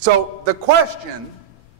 So, the question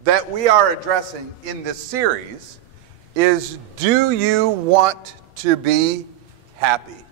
that we are addressing in this series is Do you want to be happy?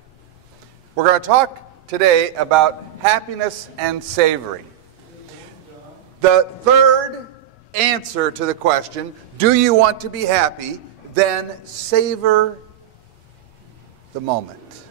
We're going to talk today about happiness and savoring. The third answer to the question, Do you want to be happy? Then savor the moment.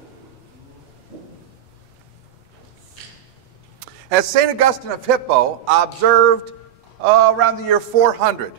As St. Augustine of Hippo observed uh, around the year 400,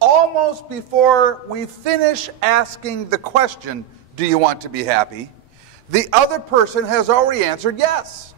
almost before we finish asking the question, Do you want to be happy? the other person has already answered yes.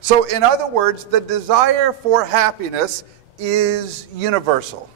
So, in other words, the desire for happiness is universal.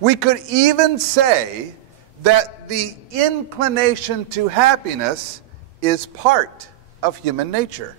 We could even say that the inclination to happiness is part of human nature.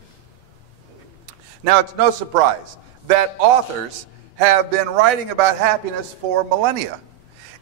Now, it's no surprise that authors have been writing about happiness for millennia.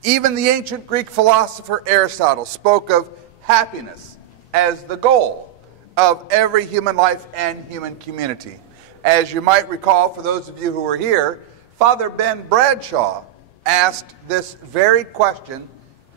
Even the ancient Greek philosopher Aristotle spoke of happiness as the goal of every human life and human community. As you might recall, for those of you who were here, Father Ben Bradshaw asked this very question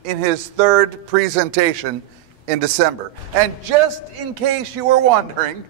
in his third presentation in December. And just in case you were wondering,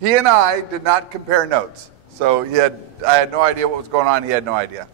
he and I did not compare notes. So he had, I had no idea what was going on. He had no idea.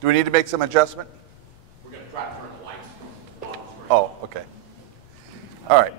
Do we need to make some adjustment? We're going to try to turn the lights on. Oh, okay. All right.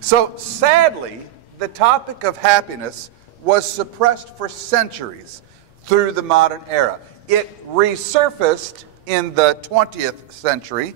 So sadly, the topic of happiness was suppressed for centuries through the modern era. It resurfaced in the 20th century,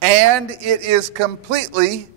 and it is completely,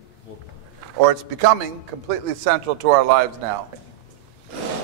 or it's becoming completely central to our lives now.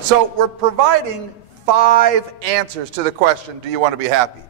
So we're providing five answers to the question Do you want to be happy?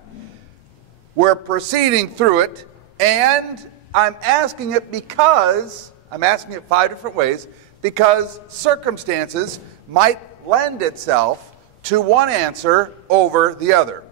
We're proceeding through it, and I'm asking it because, I'm asking it five different ways, because circumstances might lend itself to one answer over the other.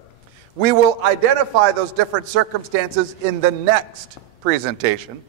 We will identify those different circumstances in the next presentation.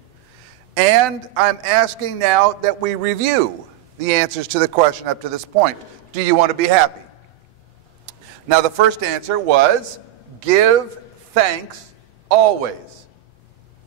And I'm asking now that we review the answers to the question up to this point. Do you want to be happy? Now, the first answer was give thanks always,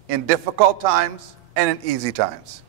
in difficult times and in easy times.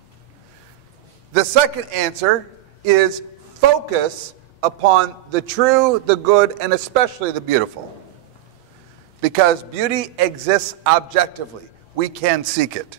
The second answer is focus upon the true, the good, and especially the beautiful. Because beauty exists objectively, we can seek it.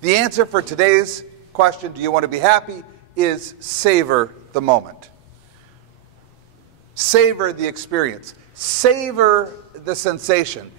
The answer for today's question, do you want to be happy, is savor the moment. Savor the experience. Savor the sensation.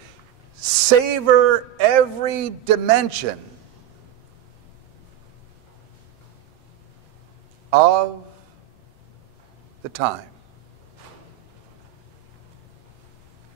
Savor every dimension of the time.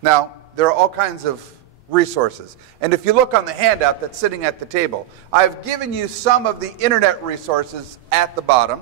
Now, there are all kinds of resources. And if you look on the handout that's sitting at the table, I've given you some of the internet resources at the bottom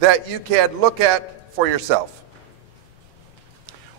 that you can look at for yourself.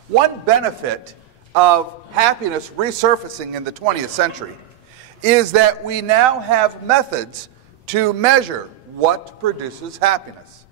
One benefit of happiness resurfacing in the 20th century is that we now have methods to measure what produces happiness.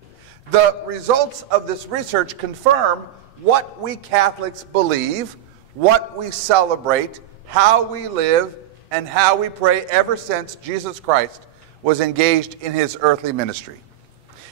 The results of this research confirm what we Catholics believe, what we celebrate, how we live, and how we pray ever since Jesus Christ was engaged in his earthly ministry.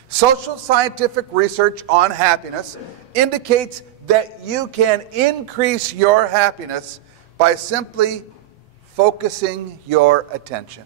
Social scientific research on happiness indicates that you can increase your happiness by simply focusing your attention.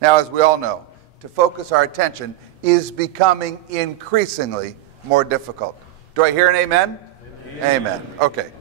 Now, as we all know, to focus our attention is becoming increasingly more difficult. Do I hear an amen? Amen. amen. Okay.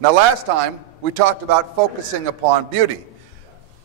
Now, last time we talked about focusing upon beauty.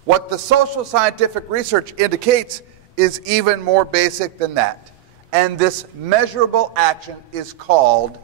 What the social scientific research indicates is even more basic than that. And this measurable action is called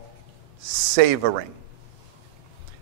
savoring.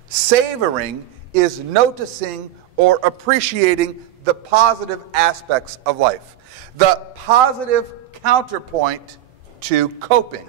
Savoring is noticing or appreciating the positive aspects of life, the positive counterpoint to coping.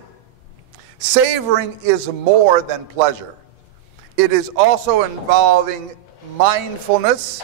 Savoring is more than pleasure. It is also involving mindfulness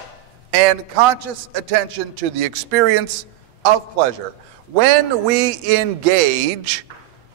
and conscious attention to the experience of pleasure. When we engage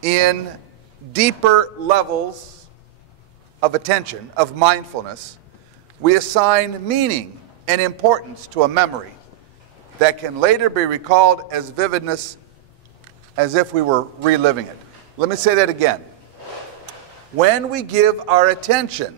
in deeper levels of attention, of mindfulness, we assign meaning and importance to a memory that can later be recalled as vividness as if we were reliving it. Let me say that again. When we give our attention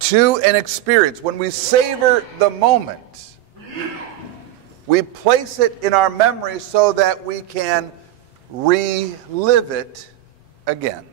to an experience, when we savor the moment, we place it in our memory so that we can relive it again.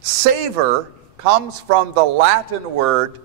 Savor comes from the Latin word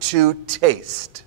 to taste.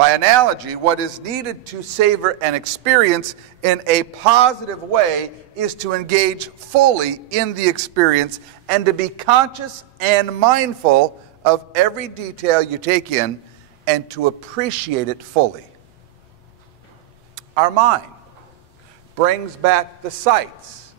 By analogy, what is needed to savor an experience in a positive way is to engage fully in the experience and to be conscious and mindful of every detail you take in and to appreciate it fully. Our mind brings back the sights,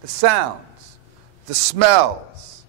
the sounds, the smells,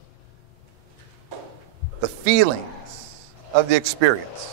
the feelings of the experience.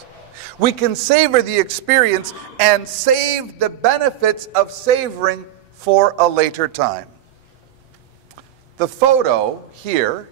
We can savor the experience and save the benefits of savoring for a later time. The photo here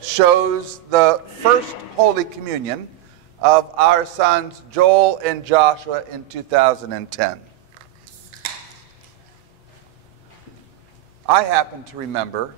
shows the first Holy Communion of our sons Joel and Joshua in 2010. I happen to remember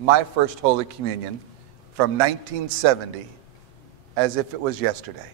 my first Holy Communion from 1970 as if it was yesterday.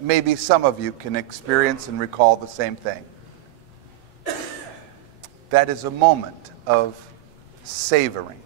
Maybe some of you can experience and recall the same thing. That is a moment of savoring.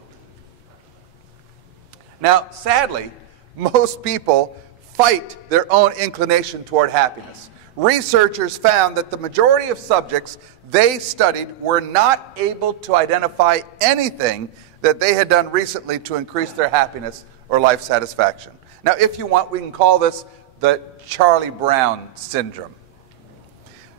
Now, sadly, most people fight their own inclination toward happiness. Researchers found that the majority of subjects they studied were not able to identify anything that they had done recently to increase their happiness or life satisfaction. Now, if you want, we can call this the Charlie Brown syndrome.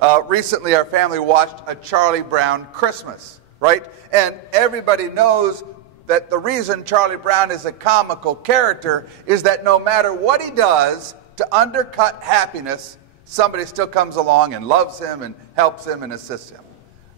Uh, recently, our family watched a Charlie Brown Christmas, right? And everybody knows that the reason Charlie Brown is a comical character is that no matter what he does to undercut happiness, somebody still comes along and loves him and helps him and assists him.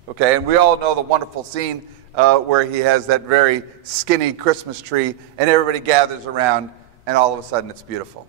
Okay, and we all know the wonderful scene uh, where he has that very skinny Christmas tree and everybody gathers around and all of a sudden it's beautiful.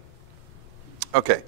Okay.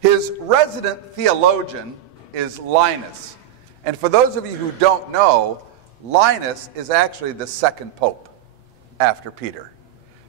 His resident theologian is Linus. And for those of you who don't know, Linus is actually the second pope after Peter.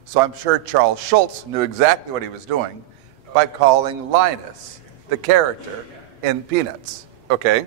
So I'm sure Charles Schulz knew exactly what he was doing by calling Linus the character in Peanuts. Okay?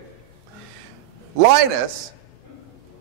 Linus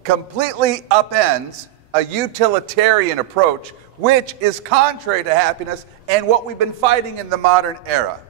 completely upends a utilitarian approach which is contrary to happiness and what we've been fighting in the modern era.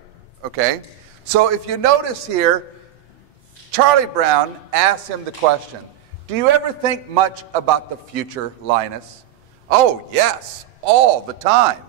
Okay? So if you notice here, Charlie Brown asks him the question Do you ever think much about the future, Linus? Oh, yes, all the time.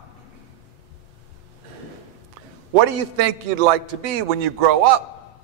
What do you think you'd like to be when you grow up?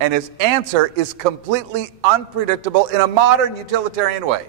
And his answer is completely unpredictable in a modern utilitarian way,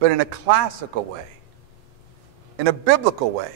but in a classical way in a biblical way.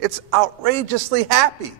It's outrageously happy.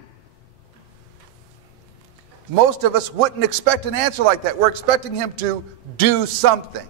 Most of us wouldn't expect an answer like that. We're expecting him to do something.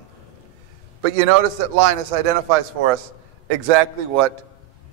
But you notice that Linus identifies for us exactly what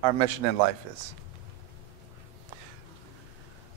our mission in life is.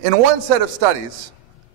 In one set of studies,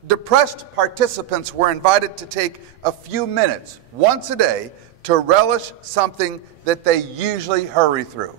depressed participants were invited to take a few minutes once a day to relish something that they usually hurry through.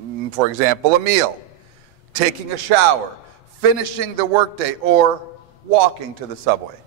Mm, for example, a meal, taking a shower, finishing the workday, or walking to the subway.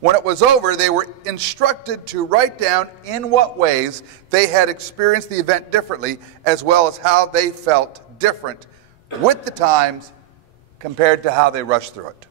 When it was over, they were instructed to write down in what ways they had experienced the event differently, as well as how they felt different with the times compared to how they rushed through it.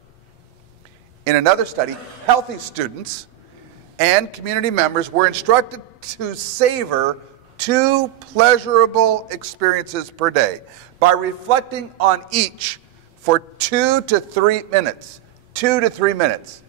In another study, healthy students and community members were instructed to savor two pleasurable experiences per day by reflecting on each for two to three minutes. Two to three minutes.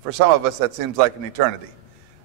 For some of us, that seems like an eternity,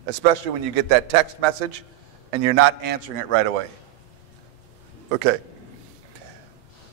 especially when you get that text message and you're not answering it right away. Okay.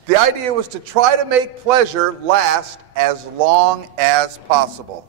The idea was to try to make pleasure last as long as possible.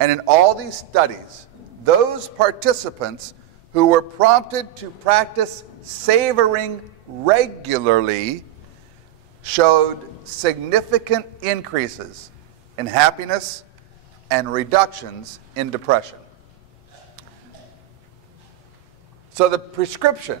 And in all these studies, those participants who were prompted to practice savoring regularly showed significant increases in happiness and reductions in depression. So, the prescription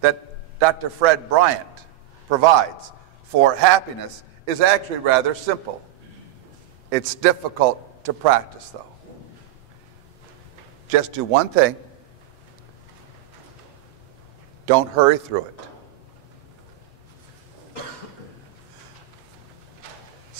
that Dr. Fred Bryant provides for happiness is actually rather simple. It's difficult to practice, though. Just do one thing don't hurry through it.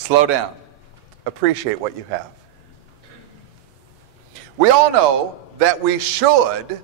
Slow down. Appreciate what you have. We all know that we should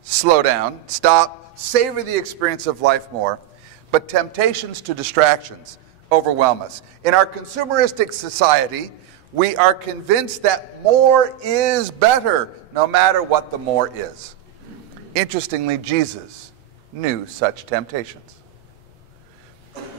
slow down, stop, savor the experience of life more, but temptations to distractions overwhelm us. In our consumeristic society, we are convinced that more is better, no matter what the more is. Interestingly, Jesus knew such temptations.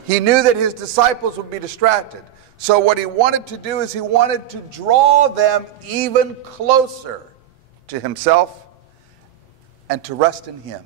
He knew that his disciples would be distracted. So, what he wanted to do is he wanted to draw them even closer to himself and to rest in him,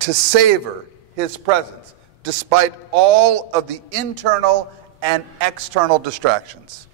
to savor his presence, despite all of the internal and external distractions.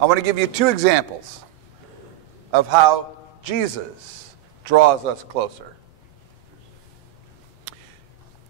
I want to give you two examples of how Jesus draws us closer.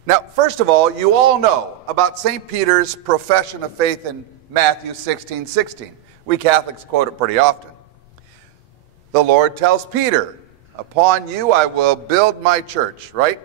Now, first of all, you all know about St. Peter's profession of faith in Matthew 16 16. We Catholics quote it pretty often. The Lord tells Peter, Upon you I will build my church, right?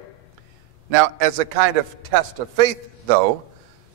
Now, as a kind of test of faith, though,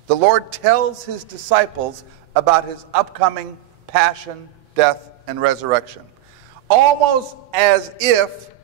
the Lord tells his disciples about his upcoming passion, death, and resurrection. Almost as if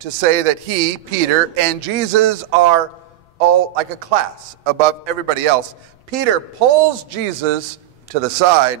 to say that he, Peter, and Jesus are all like a class above everybody else. Peter pulls Jesus to the side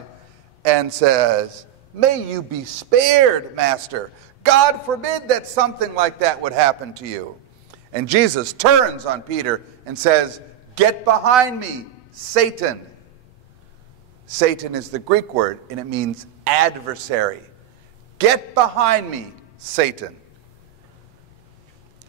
and says, May you be spared, Master. God forbid that something like that would happen to you. And Jesus turns on Peter and says, Get behind me, Satan. Satan is the Greek word, and it means adversary. Get behind me, Satan.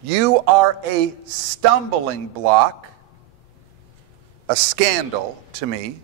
You are a stumbling block, a scandal to me.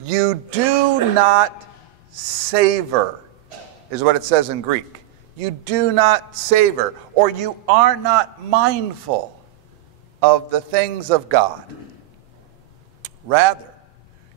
You do not savor, is what it says in Greek. You do not savor, or you are not mindful of the things of God. Rather,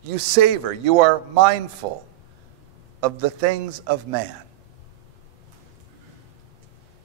you savor, you are mindful of the things of man.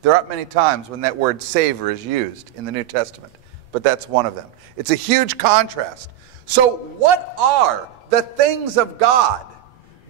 There aren't many times when that word savor is used in the New Testament, but that's one of them. It's a huge contrast. So, what are the things of God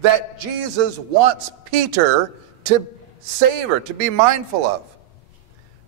that Jesus wants Peter to savor, to be mindful of?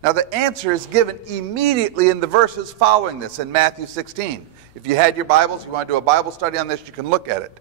Now, the answer is given immediately in the verses following this in Matthew 16. If you had your Bibles, you want to do a Bible study on this, you can look at it.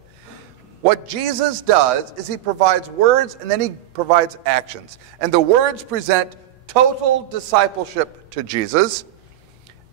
What Jesus does is he provides words and then he provides actions. And the words present total discipleship to Jesus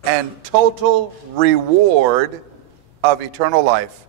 and total reward of eternal life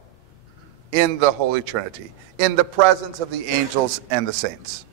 in the Holy Trinity, in the presence of the angels and the saints.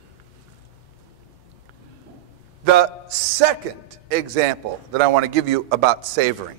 The second example that I want to give you about savoring,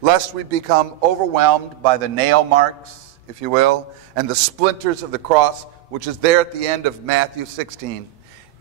lest we become overwhelmed by the nail marks, if you will, and the splinters of the cross, which is there at the end of Matthew 16.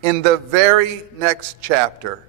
In the very next chapter,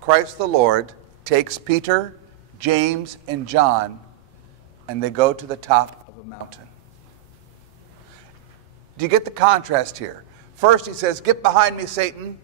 Christ the Lord takes Peter, James, and John, and they go to the top of a mountain. Do you get the contrast here? First, he says, Get behind me, Satan.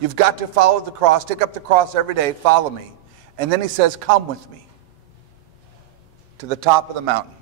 You've got to follow the cross. Take up the cross every day. Follow me. And then he says, Come with me to the top of the mountain.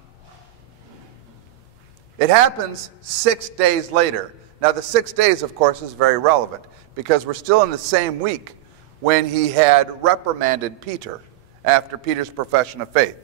It happens six days later. Now, the six days, of course, is very relevant because we're still in the same week when he had reprimanded Peter after Peter's profession of faith.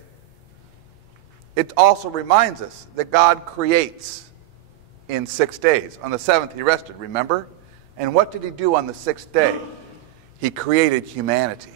It also reminds us that God creates in six days. On the seventh, he rested, remember? And what did he do on the sixth day? He created humanity.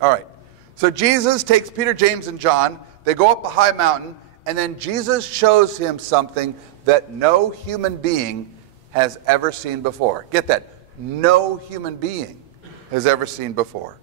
All right. So Jesus takes Peter, James, and John. They go up a high mountain, And then Jesus shows him something that no human being has ever seen before. Get that? No human being has ever seen before.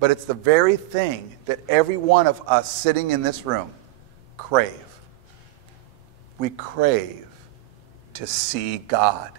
But it's the very thing that every one of us sitting in this room crave. We crave to see God.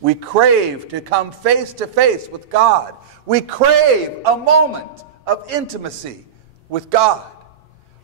We crave to come face to face with God. We crave a moment of intimacy with God.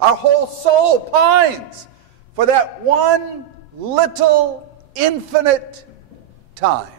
Our whole soul pines for that one little infinite time.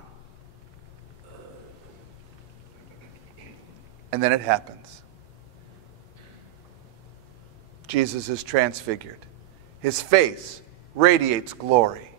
And then it happens. Jesus is transfigured. His face radiates glory.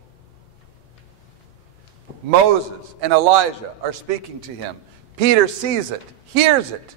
Moses and Elijah are speaking to him. Peter sees it, hears it,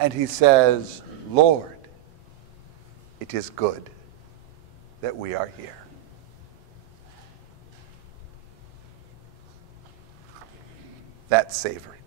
and he says, Lord, it is good that we are here. That's savory.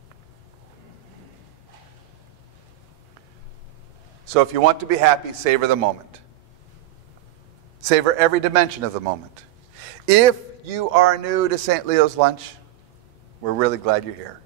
So if you want to be happy, savor the moment. Savor every dimension of the moment. If you are new to St. Leo's Lunch, we're really glad you're here.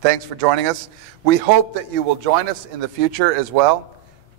Thanks for joining us. We hope that you will join us in the future as well.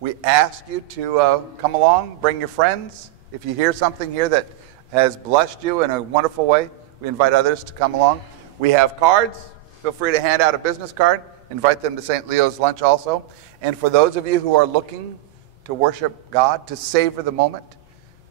We ask you to uh, come along, bring your friends. If you hear something here that has blessed you in a wonderful way, we invite others to come along. We have cards. Feel free to hand out a business card. Invite them to St. Leo's Lunch also. And for those of you who are looking to worship God, to savor the moment,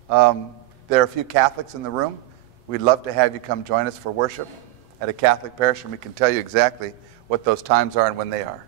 um, there are a few Catholics in the room. We'd love to have you come join us for worship at a Catholic parish, and we can tell you exactly what those times are and when they are.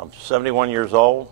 I'm 71 years old.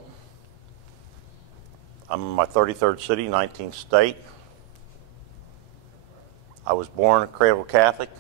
I'm in my 33rd city, 19th state. I was born a cradle Catholic,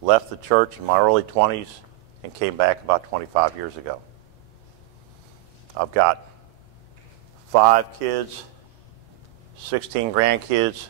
left the church in my early 20s, and came back about 25 years ago. I've got five kids, 16 grandkids,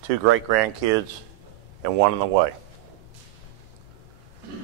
two great grandkids, and one in the way.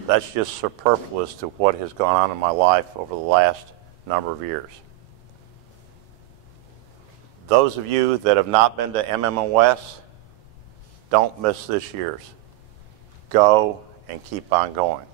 That's just superfluous to what has gone on in my life over the last number of years. Those of you that have not been to MMOS, don't miss this year's. Go and keep on going.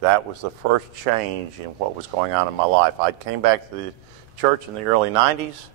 That was the first change in what was going on in my life. I came back to the church in the early 90s,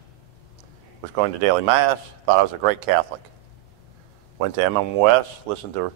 was going to daily mass, thought I was a great Catholic. Went to MMOS, listened to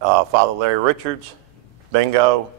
uh, Father Larry Richards, bingo.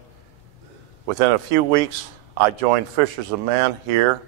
Within a few weeks, I joined Fishers of Men here.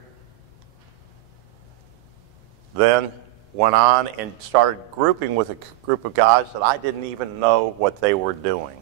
Then went on and started grouping with a group of guys that I didn't even know what they were doing.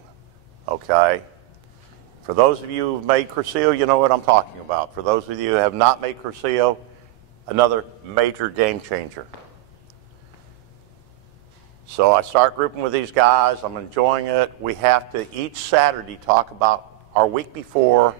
Okay? For those of you who've made Cursillo, you know what I'm talking about. For those of you who have not made Cursillo, another major game changer. So I start grouping with these guys. I'm enjoying it. We have to each Saturday talk about our week before,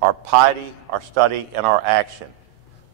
our piety, our study, and our action.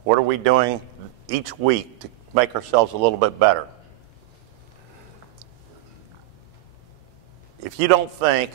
What are we doing each week to make ourselves a little bit better? If you don't think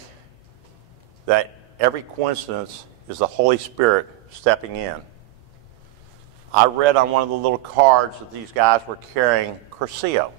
that every coincidence is the Holy Spirit stepping in. I read on one of the little cards that these guys were carrying Cursillo.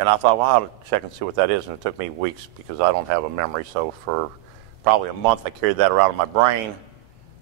And I thought, well, I'll check and see what that is. And it took me weeks because I don't have a memory. So for probably a month, I carried that around in my brain.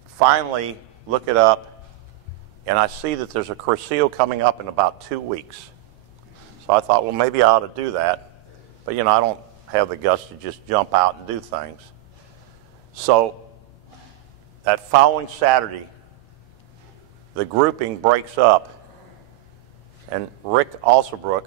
Finally, look it up, and I see that there's a Cursillo coming up in about two weeks. So I thought, well, maybe I ought to do that. But, you know, I don't have the guts to just jump out and do things. So that following Saturday, the grouping breaks up, and Rick Alsobrook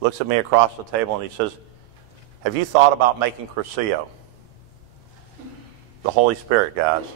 looks at me across the table and he says, Have you thought about making Cursillo? The Holy Spirit, guys.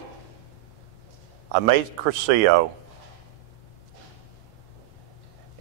I made Cursillo,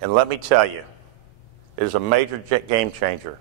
and let me tell you, it is a major game changer.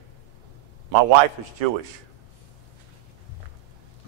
My wife is Jewish.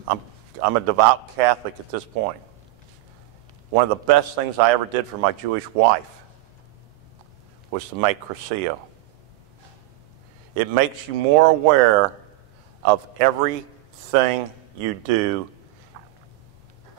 I'm, I'm a devout Catholic at this point. One of the best things I ever did for my Jewish wife was to make Cursillo. It makes you more aware of everything you do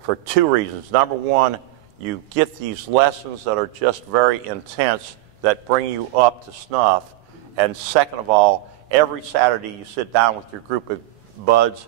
for two reasons. Number one, you get these lessons that are just very intense that bring you up to snuff. And second of all, every Saturday you sit down with your group of buds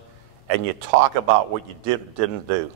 and you talk about what you did didn't do.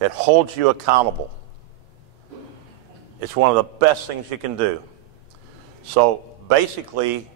It holds you accountable. It's one of the best things you can do. So basically,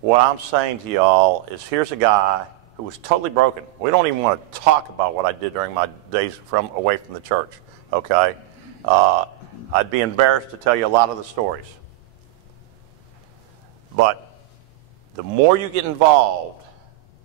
what I'm saying to y'all is here's a guy who was totally broken. We don't even want to talk about what I did during my days from away from the church. Okay, uh, I'd be embarrassed to tell you a lot of the stories. But the more you get involved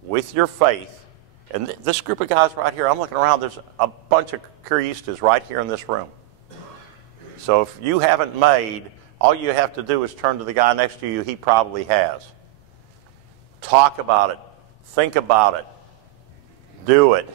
with your faith, and th- this group of guys right here, I'm looking around. There's a bunch of Curistas right here in this room. So if you haven't made, all you have to do is turn to the guy next to you. He probably has. Talk about it. Think about it. Do it.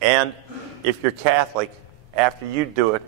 And if you're Catholic, after you do it,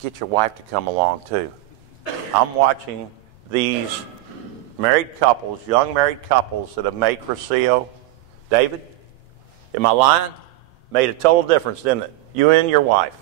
get your wife to come along too. I'm watching these married couples, young married couples that have made Cursillo. David, am I lying? Made a total difference, didn't it? You and your wife.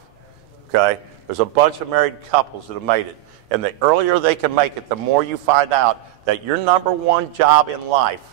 Okay? There's a bunch of married couples that have made it. And the earlier they can make it, the more you find out that your number one job in life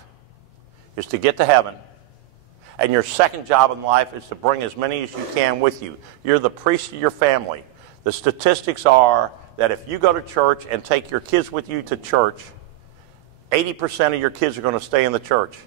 is to get to heaven. And your second job in life is to bring as many as you can with you. You're the priest of your family. The statistics are that if you go to church and take your kids with you to church, 80% of your kids are going to stay in the church.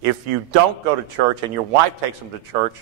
If you don't go to church and your wife takes them to church,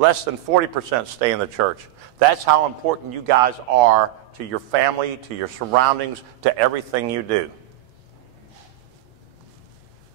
less than 40% stay in the church. That's how important you guys are to your family, to your surroundings, to everything you do.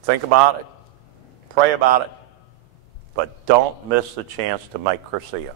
Think about it, pray about it, but don't miss the chance to make Cursillo.